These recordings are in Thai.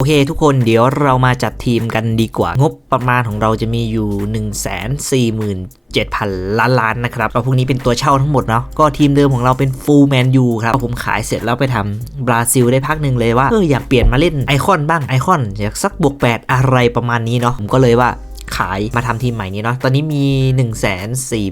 โอเคทุกคนเดี๋ยวเรามาจัดทีมกันดีกว่า งบประมาณของเราจะมีอยู่ 1 4 7 0 0 0 ล้านล้านนะครับเอาพวกนี้เป็นตัวเช่าทั้งหมดเนาะก็ทีมเดิมของเราเป็นฟูลแมนยูครับผมขายเสร็จแล้วไปทำบราซิลได้พักหนึ่งเลยว่าเอออยากเปลี่ยนมาเล่นไอคอนบ้างไอคอนอยากสักบวก8อะไรประมาณนี้เนาะผมก็เลยว่า ขายมาทำทีมใหม่นี้เนาะตอนนี้มี 1 4 7 0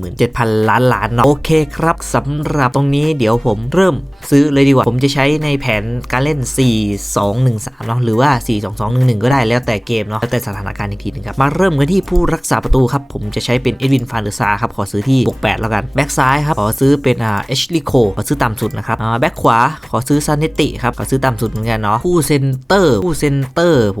0 0 ล้านล้านเนาะโอเคครับสำหรับตรงนี้เดี๋ยวผมเริ่มซื้อเลยดีกว่า ผมจะใช้ในแผนการเล่น 4 2 1 3เนาะหรือว่า 4 2 2 1 1 ก็ได้แล้วแต่เกมเนาะแล้วแต่สถานการณ์อีกทีหนึงครับ มาเริ่มกันที่ผู้รักษาประตูครับ ผมจะใช้เป็นเอ็ดวินฟานเดอร์ซาครับขอซื้อที่บวก8แล้วกันแบ็กซ้ายครับขอซื้อเป็นอ่าเอชลิโคขอซื้อต่ำสุดนะครับอ่าแบ็กขวาขอซื้อซานเนติครับขอซื้อต่ำสุดเหมือนกันเนาะคู่เซนเตอร์คู่เซนเตอร์ผ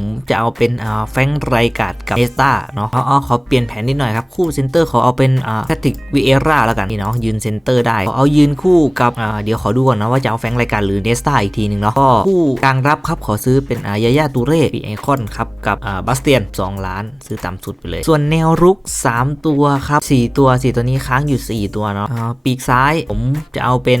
มจะเอาเป็นอ่าแฟงไรกาดกับเอสตาเนาะอ๋อขอเปลี่ยนแผนนิดหน่อยครับ คู่เซนเตอร์เขอเอาเป็นอ่าแพทริกวีเอร่าแล้วกันนี่เนาะยืนเซนเตอร์ได้เขอเอายืนคู่กับอ่าเดี๋ยวขอดูก่อนนะว่าจะเอาแฟงค์ไรการหรือเนสตาอีกทีหนึ่งเนาะก็คู่กลางรับครับขอซื้อเป็นอ่ายาย่าตูเร่ปีไอคอนครับกับอ่าบัสเตียน 2 ล้านซื้อต่ำสุดไปเลย ส่วนแนวรุก 3 ตัวครับ 4 ตัว 4 ตัวนี้ค้างอยู่ 4 ตัวเนาะอ่าปีกซ้ายผมจะเอาเป็น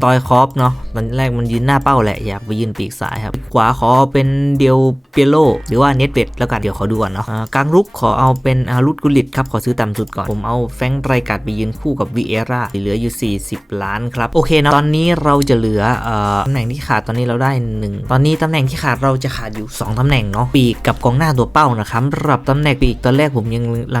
ตอยคอฟเนาะตอนแรกมันยืนหน้าเป้าแหละอยากไปยืนปีกซ้ายครับขวาขอเป็นเดียวเปียโลหรือว่าเน็ตเวดแล้วกันเดี๋ยวขอดูก่อนเนาะกลางรุกขอเอาเป็นอารุดกุลิตครับ ขอซื้อต่ำสุดก่อน ผมเอาแฟงไรกัดไปยืนคู่กับวีเอร่าเหลืออยู่ 40 ล้านครับ โอเคเนาะตอนนี้เราจะเหลือออตำแหน่งที่ขาดตอนนี้เราได้ 1 ตอนนี้ตำแหน่งที่ขาดเราจะขาดอยู่ 2 ตำแหน่งเนาะปีกกับกองหน้าตัวเป้านะครับสำหรับตำแหน่งปีกตอนแรกผมยังลั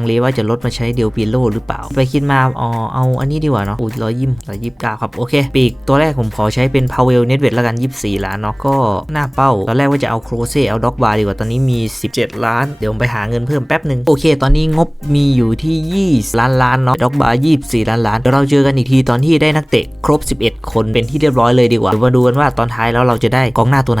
งเลว่าจะลดมาใช้เดียวปีโลหรือเปล่า ไปคิดมาอ๋อเอาอันนี้ดีกว่าเนาะอุ้ยร้อยยิมร้อยยิบเก้าครับโอเค ปีกตัวแรกผมขอใช้เป็นพาวเวลเน็ตเวทล้วกัน 24 ล้านเนาะก็หน้าเป้าตอนแรกว่าจะเอาโครเซ่เอาด็อกบาร์ดีกว่าตอนนี้มี 17 ล้านเดี๋ยวผมไปหาเงินเพิ่มแป๊บหนึ่งโอเคตอนนี้งบมีอยู่ที่ 20 ล้านล้านเนาะด็อกบาร์24 ล้านล้านเดี๋ยวเราเจอกันอีกทีตอนที่ได้นักเตะครบ 11 คนเป็นที่เรียบร้อยเลยดีกว่ามาดูกันว่าตอนท้ายแล้วเราจะได้กองหน้าตัวไห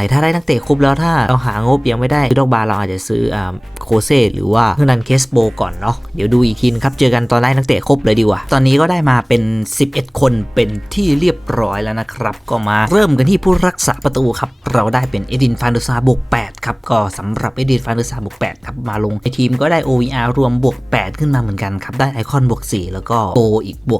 นถ้าได้นักเตะครบแล้วถ้าเราหางบยังไม่ได้ด็อกบาร์เราอาจจะซื้ออ่าโคเซ่หรือว่าเพื่อนันเคสโบก่อนเนาะเดี๋ยวดูอีกทีนะครับเจอกันตอนได้นักเตะครบเลยดีกว่า ตอนนี้ก็ได้มาเป็น 11 คนเป็นที่เรียบร้อยแล้วนะครับก็มาเริ่มกันที่ผู้รักษาประตูครับเราได้เป็นเอดินฟานเดอร์ซาบวก8ครับก็สำหรับเอดินฟานเดอร์ซาบวก8ครับมาลงในทีมก็ได้ OVR รวมบวก 8 ขึ้นมาเหมือนกันครับ ได้ไอคอนบวก 4 แล้วก็โปอีกบว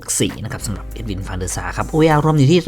ก 4 นะครับสำหรับเอ็ดวินฟานเดอร์ซาครับ OVR รวมอยู่ที่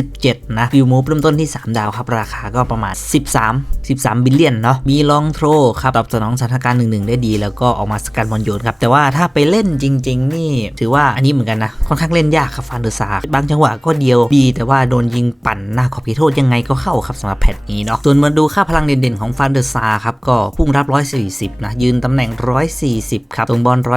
137 นะวิวมูฟเริ่มต้นที่ 3 ดาวครับ ราคาก็ประมาณ 13 13 บิลเลียนเนาะมีลองโทรครับตอบสนองสถานการณ์หนึ่งๆได้ดี แล้วก็ออกมาสกัดบอลโยนครับ แต่ว่าถ้าไปเล่นจริง ๆ นี่ ถือว่าอันนี้เหมือนกันนะค่อนข้างเล่นยากครับฟานเดอร์ซาบางจังหวะก็เดียวดีแต่ว่าโดนยิงปั่นหน้าขอบเขตโทษยังไงก็เข้าครับสำหรับแพทนี้เนาะส่วนมาดูค่าพลังเด่นๆของฟานเดอร์ซาครับก็พุ่งรับ 140 นะยืนตำแหน่ง 140ครับ ตรงบอล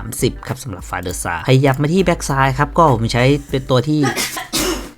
130 ครับสำหรับฟาเดอร์ซาขยับมาที่แบ็กซ้ายครับ ก็ผมใช้เป็นตัวที่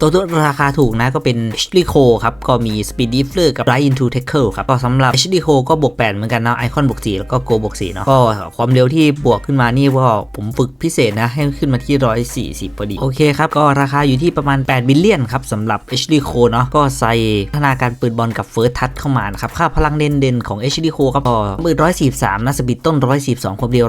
ตัวตัวราคาถูกนะก็เป็น h d c o ครับ ก็มี Speed d i f l e r กับ Right into Tackle ครับ ก็สำหรับ h d c o ก็บวก 8 เหมือนกันเนาะไอคอนบวก 4 แล้วก็ Go บวก 4 เนาะ ก็ความเร็วที่บวกขึ้นมานี่ก็ผมฝึกพิเศษนะ ให้ขึ้นมาที่ 140พอดี โอเคครับ ก็ราคาอยู่ที่ประมาณ 8 บิลเลียนครับสำหรับ h d c o เนาะ ก็ใส่พัฒนาการปืนบอลกับ First Touch เข้ามานะครับ ค่าพลังเด่นๆของ h d c o ครับก็มือ143นะสปีดต้น 142 ความเร็ว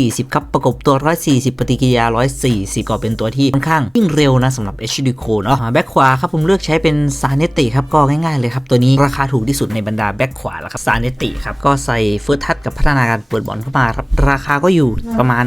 140 ครับ ประกบตัว 140 ปฏิกิริยา 140 ก็เป็นตัวที่ค่อนข้างวิ่งเร็วนะสำหรับ h d c o เนาะแบ็คขวาครับผมเลือกใช้เป็นซาเนติครับก็ง่ายๆเลยครับตัวนี้ราคาถูกที่สุดในบรรดาแบ็คขวาแล้วครับซาเนติครับก็ใส่เฟิร์สทัชกับพัฒนาการเปิดบอลเข้ามาครับราคาก็อยู่ประมาณ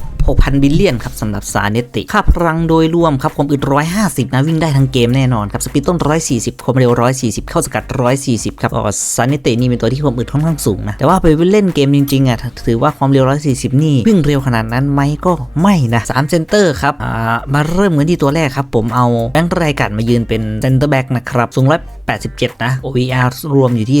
6,000 บิลเลียนครับสำหรับซาเนติ ค่าพลังโดยรวมครับความอึด 150 นะ วิ่งได้ทั้งเกมแน่นอนครับ สปีดต้น 140 ความเร็ว 140 เข้าสกัด 140 ครับอ๋อซาเนตินี่เป็นตัวที่ความอึดค่อนข้างสูงนะ แต่ว่าไปเล่นเกมจริงๆอะถือว่าความเร็ว 140 นี่ วิ่งเร็วขนาดนั้นไหมก็ไม่นะ3เซนเตอร์ครับอ่ามาเริ่มกันที่ตัวแรกครับผมเอาแบงค์ไรการมายืนเป็นเซนเตอร์แบ็กนะครับสูง 87 นะ OVR รวมอยู่ที่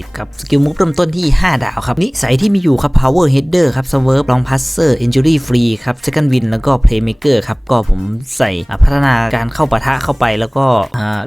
140 ครับ สกิลมุกเริ่มต้นที่ 5 ดาวครับ นิสัยที่มีอยู่ครับ power header ครับ swerve long passer injury free ครับ second win แล้วก็ playmaker ครับ ก็ผมใส่พัฒนาการเข้าปะทะเข้าไปแล้วก็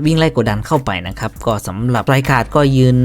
วิ่งไล่กดดันเข้าไปนะครับ ก็สำหรับรายการก็ยืน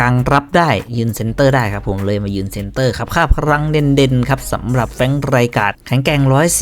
กลางรับได้ยืนเซนเตอร์ได้ครับ ผมเลยมายืนเซนเตอร์ครับค่าพลังเด่นๆครับสำหรับแฟงค์รายการแข็งแกร่ง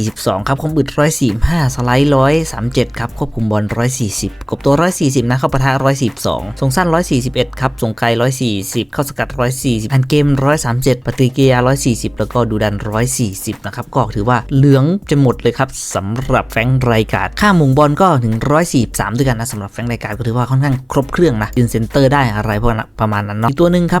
142 ครับคมอึด 145 สไลด์ 137 ครับควบคุมบอล 140 กบตัว 140 นะเข้าปะทะ142ทรงสั้น 141 ครับ ส่งไกล 140 เข้าสกัด 140อันเกม 137 ปฏิกิริยา 140 แล้วก็ดูดัน 140 นะครับ ก็ถือว่าเหลืองจะหมดเลยครับสำหรับแฟงรายการค่ามุงบอลก็ถึง143 ด้วยกันนะสำหรับแฟงรายการก็ถือว่าค่อนข้างครบเครื่องนะยืนเซนเตอร์ได้อะไรพวกนั้นประมาณนั้นเนาะอีกตัวหนึ่งครั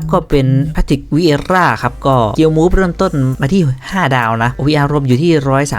บก็เป็นแพทริกวิเอราครับก็เกียวมูฟเริ่มต้นมาที่ 5 ดาวนะ OVR รวมอยู่ที่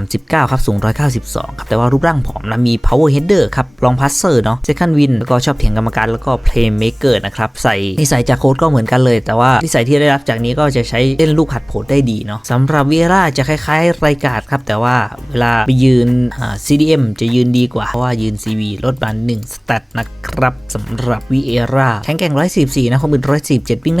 139 ครับ สูง 192 ครับ แต่ว่ารูปร่างผอมนะ มี power header ครับ long passer เนาะ second win แล้วก็ชอบถียงกรรมการแล้วก็เพลย์เม k เกอร์นะครับ ใส่นิสัยจากโค้ดก็เหมือนกันเลย แต่ว่านิสัยที่ได้รับจากนี้ก็จะใช้เล่นลูกผัดโผลได้ดีเนาะสำหรับวีร่าจะคล้ายๆไรการครับ แต่ว่าเวลาไปยืนอ่า CDM จะยืนดีกว่า เพราะว่ายืน CV ลดมา1สเตตนะครับสำหรับวีเอร่าแข็งแกร่ง 144 นะคอมบิน147 วิ่งไ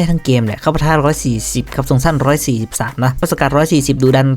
ด้ทั้งเกมแหละเข้าปะทะ140 ครับทรงสั้น 143 นะพัสกัด140 ดูดัน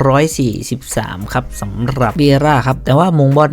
143 ครับสำหรับวีเอร่าครับแต่ว่ามงบอล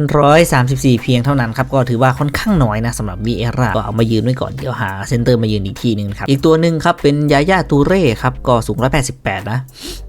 134 เพียงเท่านั้นครับก็ถือว่าค่อนข้างน้อยนะสำหรับวีเอร่าก็เอามายืนไว้ก่อนเดี๋ยวหาเซนเตอร์มายืนอีกทีหนึงครับอีกตัวหนึ่งครับเป็นยาย่าตูเร่ครับก็สูง 188 นะ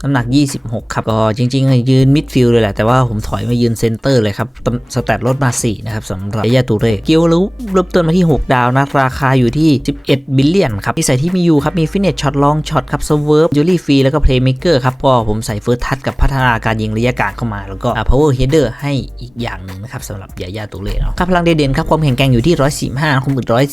น้ำหนัก 26 ครับก็จริงๆ ยืนมิดฟิลด์เลยแหละแต่ว่าผมถอยมายืนเซนเตอร์เลยครับตำสแตทลดมา 4 นะครับสำหรับยาย่าตูเร่กิลรู้เริ่มต้นมาที่ 6 ดาวนะราคาอยู่ที่ 11 บิลเลียนครับนิสัยที่มีอยู่ครับมีฟินเนชช็อตลองช็อตครับสเวิร์ฟจูลี่ฟรีแล้วก็เพลย์เม k เกอร์ครับก็ผมใส่เฟิร์สทัชกับพัฒนาการยิงระยะกลางเข้ามาแล้วก็ power header ให้อีกอย่างหนึ่งนะครับสำหรับยาย่าตูเร่เนาะค่าพลังเด่นๆครับความแข็งแกร่งอยู่ที่ 145คมบึก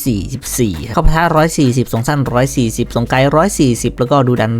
144ครับเข้าปะทะ140สองสั้น140สองไกล140แล้วก็ดูดัน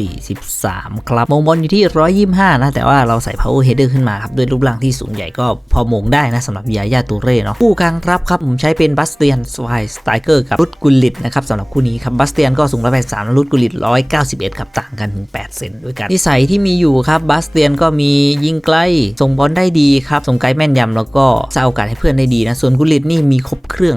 143ครับมงบอลอยู่ที่125นะ แต่ว่าเราใส่ power header ขึ้นมาครับ ด้วยรูปร่างที่สูงใหญ่ก็พอมงได้นะสำหรับยาย่าตูเร่เนาะคู่กลางรับครับ ผมใช้เป็นบัสเตียนสไวสไตเกอร์กับรุดกุลิตนะครับสำหรับคู่นี้ครับบัสเตียนก็สูง183แล้วรุดกุลิต191ครับต่างกันถึง8เซนด้วยกันนิสัยที่มีอยู่ครับบัสเตียนก็มียิงไกลส่งบอลได้ดีครับส่งไกลแม่นยำแล้วก็สร้างโอกาสให้เพื่อนได้ดีนะส่วนกุลิตนี่มีครบเครื่อง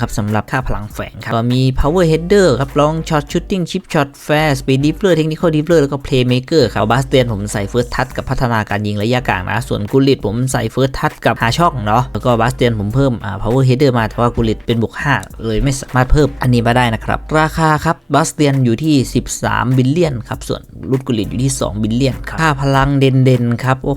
ครับสำหรับค่าพลังแฝงครับก็มี power header ครับลองช็อตชูตติ้งชิปช็อตแฟร์สปีดดิฟเลอร์เทคนิคอลดิฟเลอร์แล้วก็เพลย์เม k เกอร์ครับบัสเตียนผมใส่เฟิร์สทัชกับพัฒนาการยิงระยะกลางนะส่วนกุลิตผมใส่เฟิร์สทัชกับหาช่องเนาะแล้วก็บัสเตียนผมเพิ่มอ่า power header มาแต่ว่ากุลิตเป็นบวก5เลยไม่สามารถเพิ่มอันนี้มาได้นะครับราคาครับบัสเตียนอยู่ที่ 13 บิลเลียนครับส่วนรุดกุลิตอยู่ที่ 2 บิลเลียนครับค่าพลังเด่นๆครับโอ้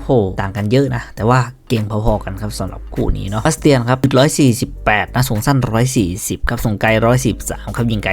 โห ต่างกันเยอะนะ แต่ว่า เก่งพอๆกันครับสำหรับคู่นี้เนาะบัสเตียนครับ148 นะสูงสั้น 140 ครับสูงไกล 113 ครับยิงไกล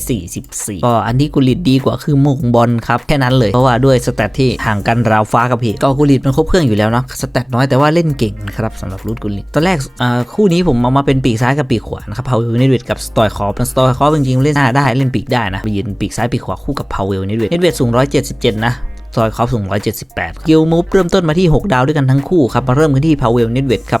144 ก็อันที่กุลิตดีกว่าคือมงบอลครับแค่นั้นเลยเพราะว่าด้วยสแตทที่ห่างกันราวฟ้ากับเพก็กุลิตมันครบเครื่องอยู่แล้วเนาะสแตทน้อยแต่ว่าเล่นเก่งนะครับสำหรับรุดกุลิตตอนแรกอ่าคู่นี้ผมเอามาเป็นปีกซ้ายกับปีกขวานะครับพาวเวลเนดเวดกับสตอยคอฟสตอยคอฟจริงๆเล่นหน้าได้เล่นปีกได้นะไปยืนปีกซ้ายปีกขวาคู่กับพาวเวลเนดเวดเนดเวดสูง 177 นะ ซอยคอฟสูง 178 กิลมูฟเริ่มต้นมาที่ 6 ดาวด้วยกันทั้งคู่ครับ มาเริ่มกันที่พาวเวลเน็ตเวดครับ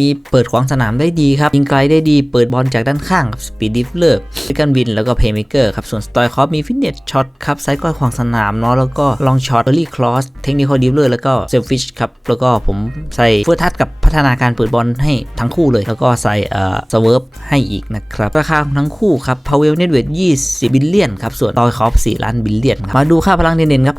มีเปิดขวางสนามได้ดีครับ ยิงไกลได้ดี เปิดบอลจากด้านข้างครับสปีดดิฟเลอร์ด้วยกันวิน แล้วก็เพย์เมเกอร์ครับ ส่วนสตอยคอฟมีฟิตเนสช็อตครับไซส์ก้อยขวางสนามเนาะ แล้วก็ลองช็อตเออรี่คลอส เทคนิคอลดิฟเลอร์ แล้วก็เซลฟิชครับ แล้วก็ผมใส่เฟื่อทัดกับพัฒนาการเปิดบอลให้ทั้งคู่เลย แล้วก็ใส่เอ่อสเวิร์ฟให้อีกนะครับ ราคาของทั้งคู่ครับพาวเวลเน็ตเวด20บิลเลียนครับ ส่วนสตอยคอฟ4ล้านบิลเลียนครับ มาดูค่าพลังเด่นๆครับ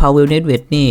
พาวเวลเนตเวดนี่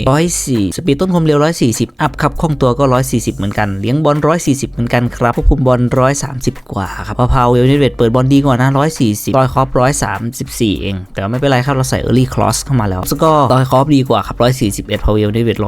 104สปีดต้นคมเร็ว140อัพครับคล่องตัวก็140เหมือนกันเลี้ยงบอล140เหมือนกันครับควบคุมบอล130กว่าครับพราพาวเวลเนเวดเปิดบอลดีกว่านะ140ลอยคอฟ134เอง แต่ไม่เป็นไรครับเราใส่ Early Cross เข้ามาแล้วสกอร์ลอยคอฟดีกว่าครับ141พาวเวลเนเวด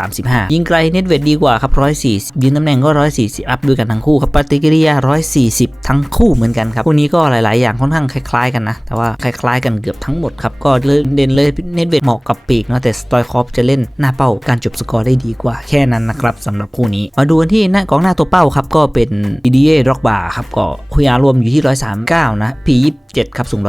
135ยิงไกลเนเวดดีกว่าครับ140ยืนตำแหน่งก็140อัพด้วยกันทั้งคู่ครับปฏิกิริยา140ทั้งคู่เหมือนกันครับคู่นี้ก็หลาย ๆ อย่างค่อนข้างคล้าย ๆ กันนะแต่ว่าคล้าย ๆ กันเกือบทั้งหมดครับก็เลยเด่นเลยเนเวดเหมาะกับปีกเนาะแต่สตอยคอฟจะเล่นหน้าเป้าการจบสกอร์ได้ดีกว่าแค่นั้นนะครับสำหรับคู่นี้ มาดูกันที่หน้ากองหน้าตัวเป้าครับก็เป็นดีดีเอร็อกบาร์ครับก็คุยอารวมอยู่ที่ 139 นะพี7ครับสูง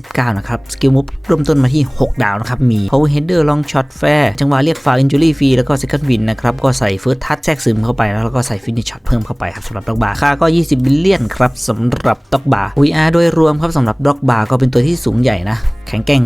189 นะครับ สกิลมุฟเริ่มต้นมาที่ 6 ดาวนะครับ มี power header long shot fair จังหวะเรียกฟาว injury free แล้วก็ second win นะครับ ก็ใส่ first touch แทรกซึมเข้าไป แล้วก็ใส่ finish shot เพิ่มเข้าไปครับสำหรับด็อกบาค่าก็ 20 บิลเลียนครับสำหรับด็อกบา VR โดยรวมครับสำหรับด็อกบาก็เป็นตัวที่สูงใหญ่นะ แข็งแกร่ง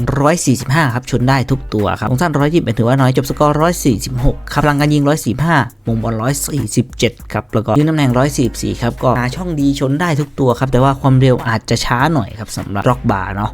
145 ครับชนได้ทุกตัวครับของท่าน120ถือว่าน้อยจบสกอร์ 146 ครับพลังการยิง 145มงบอล 147 ครับ แล้วก็ยืนตำแหน่ง 144 ครับ ก็หาช่องดีชนได้ทุกตัวครับ แต่ว่าความเร็วอาจจะช้าหน่อยครับสำหรับร็อกบาร์เนาะ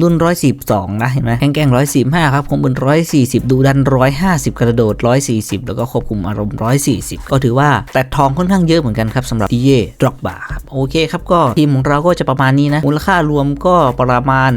ดุน142นะเห็นไหมแข็งแกร่ง145ครับคงบน140ดูดัน150กระโดด140แล้วก็ควบคุมอารมณ์140ก็ถือว่าแต่ทองค่อนข้างเยอะเหมือนกันครับสำหรับดีเย่ดร็อกบาครับโอเคครับก็ทีมของเราก็จะประมาณนี้นะมูลค่ารวมก็ประมาณ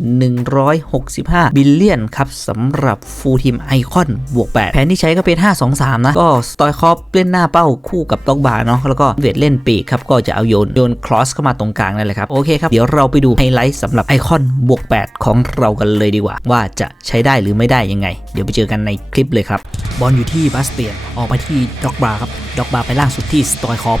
165 บิลเลียนครับสำหรับฟูลทีมไอคอนบวก 8 แผนที่ใช้ก็เป็น 5-2-3 นะ ก็สตอยคอฟเล่นหน้าเป้าคู่กับด็อกบาเนาะแล้วก็เวทเล่นปีกครับ ก็จะเอาโยน โยนครอสเข้ามาตรงกลางนั่นแหละครับ โอเคครับ เดี๋ยวเราไปดูไฮไลท์สำหรับไอคอนบวก 8ของเรากันเลยดีกว่า ว่าจะใช้ได้หรือไม่ได้ยังไง เดี๋ยวไปเจอกันในคลิปเลยครับ บอลอยู่ที่บาสเตียน ออกมาที่ด็อกบาครับด็อกบาไปล่างสุดที่สตอยคอฟ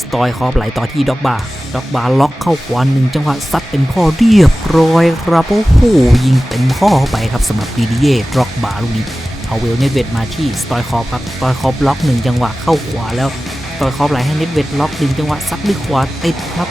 สตอยคอฟไหลต่อที่ด็อกบาด็อกบาล็อกเข้าขวาหนึ่งจังหวะซัดเต็มข้อเรียบร้อยครับโอ้โหยิงเต็มข้อเข้าไปครับสำหรับปีดีเย่ด็อกบาลูกนี้เอาเวลเนตเวดมาที่สตอยคอฟครับสตอยคอฟล็อกหนึ่งจังหวะเข้าขวาแล้วสตอยคอฟไหลให้เนตเวดล็อกหนึ่งจังหวะซัดด้วยขวาติดครับ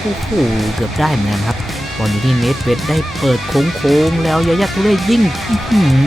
โอ้โห เกือบได้เหมือนกันครับ บอลอยู่ที่เนตเวดได้เปิดโค้งๆแล้วยายาตุเล่ยิง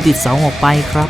ติดเสาออกไปครับ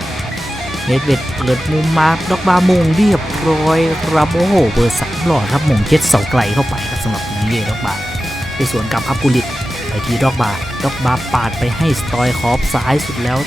เนตเวดเปิดมุมมาด็อกบามงเรียบร้อยครับโอ้โหเบอร์สามหลอดครับมงเจ็ดเสาไกลเข้าไปครับสำหรับดีเย่ด็อกบาในสวนกับครับกุลิตไปที่ด็อกบาด็อกบาปาดไปให้สตอยคอฟซ้ายสุดแล้ว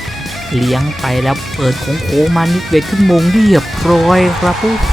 เลี้ยงไปแล้วเปิดโค้งๆมานิดเวดขึ้นมงเรียบร้อยครับโอ้โห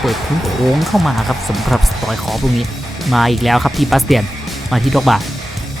เปิดโค้งๆเข้ามาครับสำหรับสตอยคอฟตรงนี้ มาอีกแล้วครับที่บาสเตียนมาที่ด็อกบา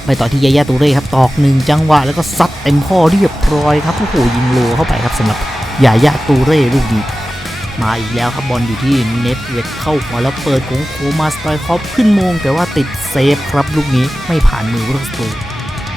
ไปต่อที่ยายาตูเร่ครับตอกหนึ่งจังหวะแล้วก็ซัดเต็มข้อเรียบร้อยครับโอ้โหยิงโลเข้าไปครับสำหรับยายาตูเร่ลูกนี้มาอีกแล้วครับบอลอยู่ที่เน็ตเวทเข้าหัวแล้วเปิดโค้งโคมาสไตล์คอปขึ้นมง แต่ว่าติดเซฟครับลูกนี้ไม่ผ่านมือวรัสตู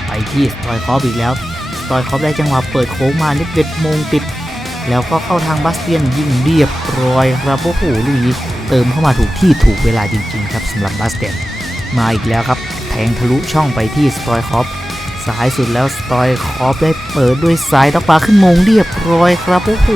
ไปที่สไตล์คอปอีกแล้วสไตล์คอปได้จังหวะเปิดโค้งมาเน็ตเวทมงติด แล้วก็เข้าทางบาสเตียนยิงเรียบร้อยครับโอ้โหลูกนี้เติมเข้ามาถูกที่ถูกเวลาจริง ๆ ครับสำหรับบาสเตียนมาอีกแล้วครับ งทะลุช่องไปที่สไตล์คอปสายสุดแล้วสตอยคอฟได้เปิดด้วยซ้ายด็อกบาขึ้นมงเรียบร้อยครับโอ้โห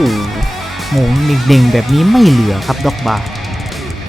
มงเด่งๆแบบนี้ไม่เหลือครับด็อกบา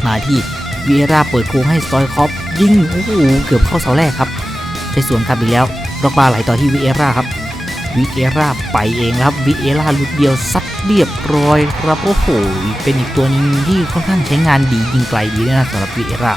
มาที่วีเอราเปิดโค้งให้สตอยคอฟยิงโอ้โหเกือบเข้าเสาแรกครับในสวนกลับอีกแล้วด็อกบาไหลต่อที่วีเอราครับวีเอราไปเองครับวีเอราลุดเดียวซัดเรียบร้อยครับโอ้โหเป็นอีกตัวนึงที่ค่อนข้างใช้งานดียิงไกลดีนะสำหรับวีเอรา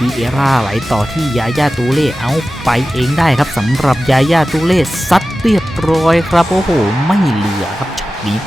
วีเอร่าไหลต่อที่ยาย่าตูเล่เอาไปเองได้ครับสำหรับยาย่าตูเล่ซัดเรียบร้อยครับโอ้โหไม่เหลือครับช็อตนี้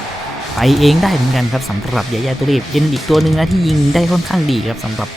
ไปเองได้เหมือนกันครับสำหรับยาย่าตูเล่เป็นอีกตัวหนึ่งนะที่ยิงได้ค่อนข้างดีครับสำหรับ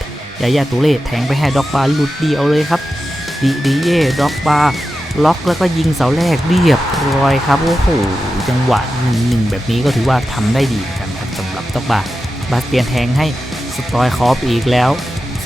ยาย่าตูเล่แทงไปให้ด็อกบาหลุดเดียวเลยครับดีดีเย่ด็อกบาล็อกแล้วก็ยิงเสาแรกเรียบร้อยครับโอ้โหจังหวะหนึ่งหนึ่งแบบนี้ก็ถือว่าทำได้ดีเหมือนกันครับสำหรับด็อกบาบาสเตียนแทงให้สตอยคอฟอีกแล้ว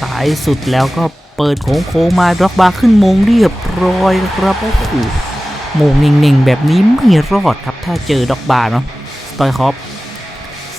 สายสุดแล้วก็เปิดโค้งๆมาด็อกบาขึ้นมงเรียบร้อยครับโอ้โหมงเน่งๆแบบนี้ไม่รอดครับถ้าเจอด็อกบาเนาะสตอยคอฟ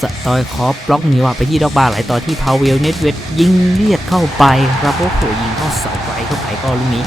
สตอยคอฟบล็อกหนีว่าไปที่ด็อกบาร์ไหลต่อที่พาวเวลเน็ตเวทยิงเลียดเข้าไปครับโอ้โหยิงเข้าเสาไกลเข้าไปก็ลูกนี้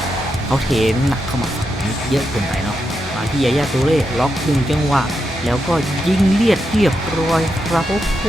เขาเทนหนักเข้ามาฝั่งนี้เยอะเกินไปเนาะมาที่ยายาตูเร่ล็อกหนึ่งจังหวะแล้วก็ยิงเลียดเรียบร้อยครับโอ้โห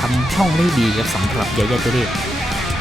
ทำช่องได้ดีครับสำหรับยายาตูเร่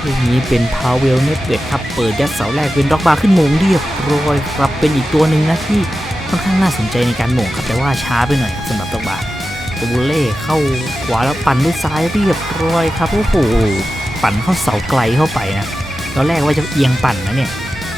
ลูกนี้เป็นพาวเวลเน็ตเวทครับ เปิดยัดเสาแรกเป็นด็อกบาร์ขึ้นโมงเรียบร้อยครับ เป็นอีกตัวหนึ่งนะที่ค่อนข้างน่าสนใจในการโหม่งครับแต่ว่าช้าไปหน่อยสำหรับด็อกบาร์ตัวบุเล่เข้าขวาแล้วปั่นด้วยซ้ายเรียบร้อยครับโอ้โหปั่นเข้าเสาไกลเข้าไปนะตอนแรกว่าจะเอียงปั่นนะเนี่ย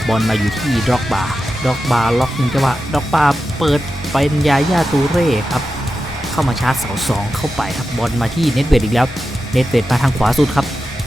บอลมาอยู่ที่ด็อกบาร์ด็อกบาร์ล็อกหนึ่งจังหวะด็อกบาร์เปิดเป็นยาย่าตูเร่ครับเข้ามาชาร์จเสาสองเข้าไปครับบอลมาที่เน็ตเวทอีกแล้วเน็ตเวทมาทางขวาสุดครับ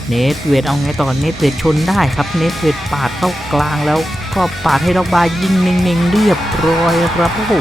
เนทเวทเอาไงต่อเนทเวทชนได้ครับ เนทเวทปาดเข้ากลางแล้วก็ปาดให้ด็อกบายิงเน่งๆเรียบร้อยครับโอ้โห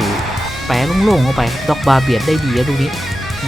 แปะโล่งๆเข้าไปด็อกบาเบียดได้ดีอะตรงนี้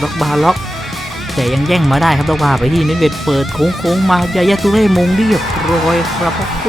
ด็อกบาล็อก แต่ยังแย่งมาได้ครับด็อกบาไปที่เนทเวทเปิดโค้งๆมายายาตุเร่มงเรียบร้อยครับโอ้โห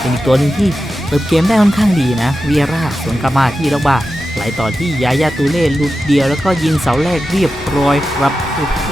เป็นอีกตัวหนึ่งที่เติมเกมได้ค่อนข้างดีนะเวียร่าสวนกลับมาที่ด็อกบาไหลต่อที่ยายาตูเล่ลุดเดียวแล้วก็ยิงเสาแรกเรียบร้อยครับโอ้โห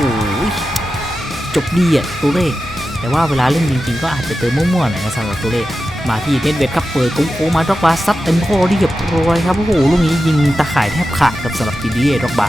จบดีอะตัวเลข แต่ว่าเวลาเล่นจริงๆก็อาจจะเติมมั่วๆหน่อยนะสำหรับตัวเลข มาที่เน็ตเวทครับเปิดโค้งๆมาด็อกบาซัดเต็มข้อเรียบร้อยครับโอ้โหลูกนี้ยิงตะข่ายแทบขาดกับสำหรับทีดีเอด็อกบา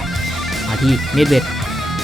มาที่เน็ตเวท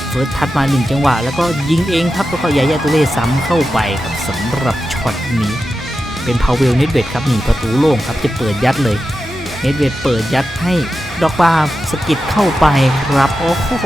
เฟิร์สทัดมาหนึ่งจังหวะ แล้วก็ยิงเองครับแล้วก็ยายาตัวเลขซ้ำเข้าไปครับสำหรับช็อตนี้เป็นพาวเวลเน็ตเวทครับหนีประตูโล่งครับจะเปิดยัดเลยเน็ตเวทเปิดยัดให้ด็อกบาสกิดเข้าไปครับโอ้โห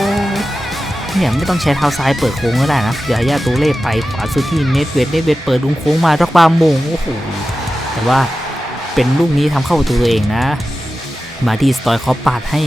เนี่ยไม่ต้องใช้เท้าซ้ายเปิดโค้งก็ได้นะยวย่าตูเล่ไปขวาสุดที่เนตเวทเนตเวทเปิดลุงโค้งมาร็อกบามงโอ้โหแต่ว่าเป็นลูกนี้ทำเข้าประตูตัวเองนะ มาที่สตอยคอปปาดให้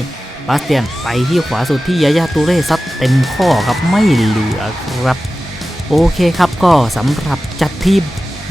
บาสเตียนไปที่ขวาสุดที่ยายาตูเล่ซัดเต็มข้อครับไม่เหลือครับ โอเคครับก็สำหรับจัดที่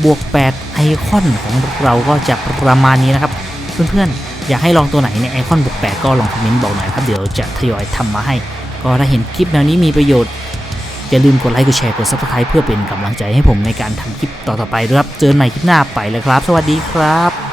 บวก 8 ไอคอนของเราก็จะประมาณนี้นะครับ เพื่อนๆ อยากให้ลองตัวไหนในไอคอนบวก 8 ก็ลองคอมเมนต์บอกหน่อยครับ เดี๋ยวจะทยอยทำมาให้ ก็ถ้าเห็นคลิปแนวนี้มีประโยชน์ อย่าลืมกดไลค์กดแชร์กด subscribe เพื่อเป็นกำลังใจให้ผมในการทำคลิปต่อๆไปด้วยครับ เจอกันใหม่คลิปหน้าไปเลยครับ สวัสดีครับ